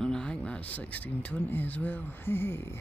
And I think that's 1620 as well. Hey.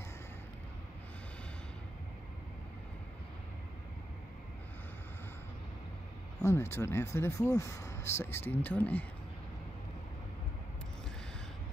On the 20th of the 4th, 1620.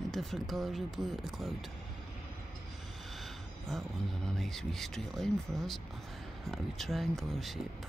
The different colours of blue at the cloud. That one's on a nice wee straight line for us. That wee triangular shape.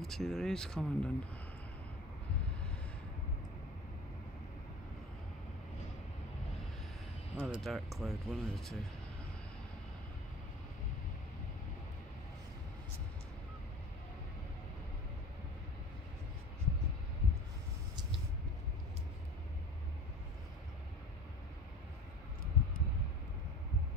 Let's see the rays coming down. Or the dark cloud, one of the two.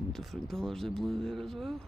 Different colours of blue there as well.